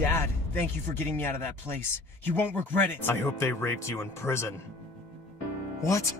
Dad, thank you for getting me out of that place. You won't regret it. I hope they raped you in prison. What?